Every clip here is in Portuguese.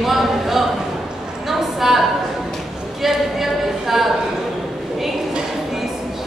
quem mora no campo não sabe o que é viver apertado entre os é edifícios,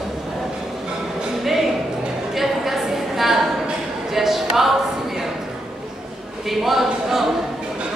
nem o que é ficar cercado de asfalto e cimento. Quem mora no campo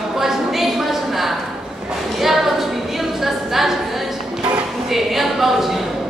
não pode nem imaginar o que é para os meninos da cidade grande um terreno baldio.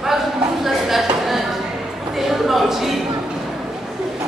Para os meninos da cidade grande, um terreno baldio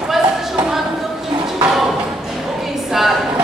pode ser chamado campo de futebol, ou quem sabe,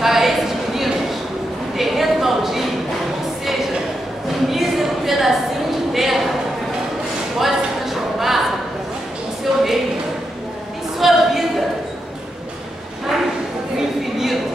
Para esses meninos, o terreno baldio, ou seja, um mísero pedacinho de terra, pode se transformar em seu reino, em sua vida, no infinito,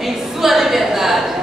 em sua liberdade.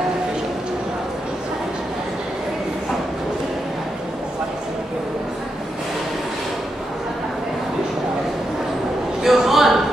Meu nome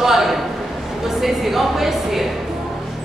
história vocês irão conhecer.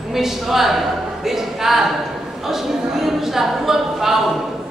Uma história dedicada aos meninos da Rua Paulo.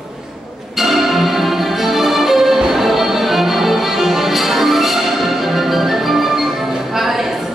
Parece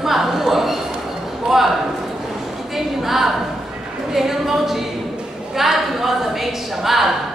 uma rua pobre que terminava num terreno baldio, carinhosamente chamado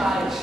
mais.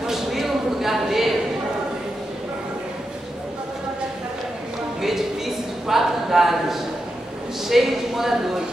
Construíram no lugar dele um edifício de quatro andares, cheio de moradores,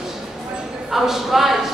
aos quais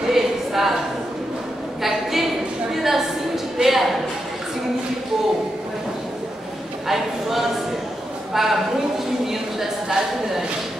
deles sabe que aquele pedacinho de terra significou a infância para muitos meninos da cidade grande.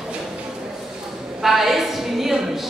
Para esses meninos,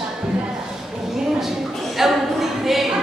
rodeio.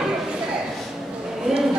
Um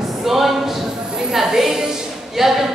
de sonhos, brincadeiras e aventuras.